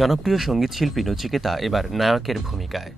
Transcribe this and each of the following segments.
জনপ্রিয় সংগীত শিল্পী নচিকেতা এবার নায়কের ভূমিকায়।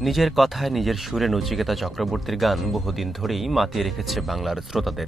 নিজের কথায় নিজের সুরে নচিকেতা চক্রবর্তীর গান বহুদিন ধরেই মাতিয়ে রেখেছে বাংলার শ্রোতাদের।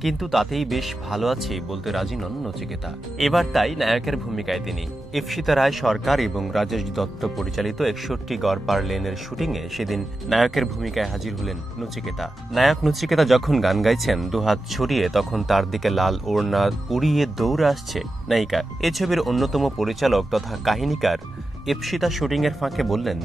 কিন্তু তাতেই বেশ ভালো আছে বলতে রাজি নন নচিকেতা। এবার তাই নায়কের ভূমিকায় তিনি। ইপসিতা রায় সরকার এবং রাজেশ দত্ত পরিচালিত একষট্টি গড়পার লেনের শুটিংয়ে সেদিন নায়কের ভূমিকায় হাজির হলেন নচিকেতা। নায়ক নচিকেতা যখন গান গাইছেন, দুহাত ছড়িয়ে তখন তার দিকে লাল ওড়না উড়িয়ে দৌড়ে আসছে নায়িকা। এ ছবির অন্যতম পরিচালক তথা কাহিনীকার ইপসিতা শুটিংয়ের ফাঁকে বললেন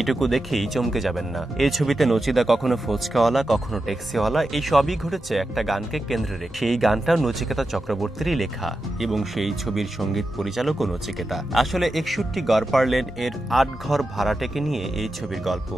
এটুকু দেখেই চমকে যাবেন না। এই ছবিতে নচিদা কখনো ফুচকাওয়ালা, কখনো ট্যাক্সিওয়ালা, এই সবই ঘটেছে একটা গানকে কেন্দ্র রেখে। সেই গানটাও নচিকেতা চক্রবর্তীরই লেখা এবং সেই ছবির সংগীত পরিচালকও নচিকেতা। আসলে একষট্টি গড় পারলেন এর আট ঘর ভাড়াটেকে নিয়ে এই ছবির গল্প।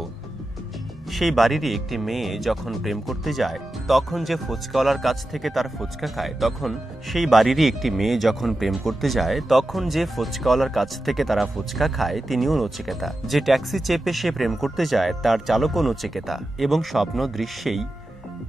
সেই বাড়িরই একটি মেয়ে যখন প্রেম করতে যায়, তখন যে ফুচকাওয়ালার কাছ থেকে তার ফুচকা খায়, তখন সেই বাড়িরই একটি মেয়ে যখন প্রেম করতে যায়, তখন যে ফুচকাওয়ালার কাছ থেকে তারা ফুচকা খায়, তিনিও নচিকেতা। যে ট্যাক্সি চেপে সে প্রেম করতে যায়, তার চালকও নচিকেতা। এবং স্বপ্ন দৃশ্যেই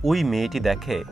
ওই মেয়েটি দেখে,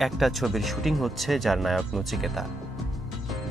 একটা ছবির শুটিং হচ্ছে যার নায়ক নচিকেতা।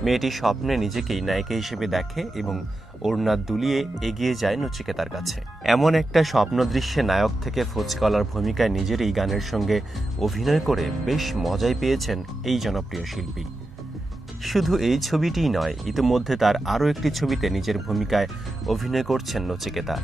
মেয়েটি স্বপ্নে নিজেকেই নায়িকা হিসেবে দেখে এবং ওড়না দুলিয়ে এগিয়ে যায় নচিকেতার কাছে। এমন একটা স্বপ্ন দৃশ্যে নায়ক থেকে ফুচকালার ভূমিকায় নিজের এই গানের সঙ্গে অভিনয় করে বেশ মজাই পেয়েছেন এই জনপ্রিয় শিল্পী। শুধু এই ছবিটিই নয়, ইতিমধ্যে তার আরও একটি ছবিতে নিজের ভূমিকায় অভিনয় করছেন নচিকেতা।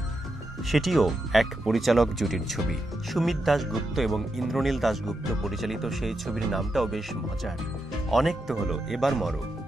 সেটিও এক পরিচালক জুটির ছবি। সুমিত দাশগুপ্ত এবং ইন্দ্রনীল দাশগুপ্ত পরিচালিত সেই ছবির নামটাও বেশ মজার। অনেক তো হলো, এবার মরো।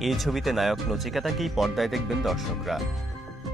এই ছবিতে নায়ক নচিকেতাকেই পর্দায় দেখবেন দর্শকরা।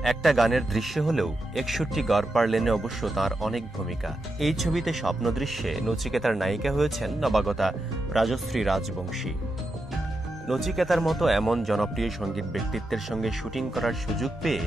একটা গানের দৃশ্য হলেও একষট্টি গড়পার লেনে অবশ্য তার অনেক ভূমিকা। এই ছবিতে স্বপ্ন দৃশ্যে নচিকেতার নায়িকা হয়েছেন নবাগতা রাজশ্রী রাজবংশী। নচিকেতার মতো এমন জনপ্রিয় সংগীত ব্যক্তিত্বের সঙ্গে শুটিং করার সুযোগ পেয়ে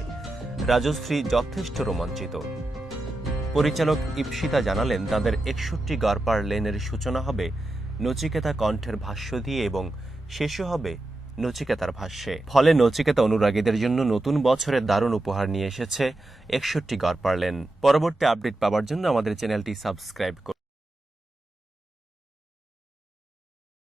রাজশ্রী যথেষ্ট রোমাঞ্চিত। পরিচালক ইপসিতা জানালেন, তাদের একষট্টি গড়পার লেনের সূচনা হবে নচিকেতা কণ্ঠের ভাষ্য দিয়ে এবং শেষও হবে নচিকেতার ভাষ্যে। ফলে নচিকেতা অনুরাগীদের জন্য নতুন বছরের দারুণ উপহার নিয়ে এসেছে একষট্টি গড় পারলেন। পরবর্তী আপডেট পাওয়ার জন্য আমাদের চ্যানেলটি সাবস্ক্রাইব করুন।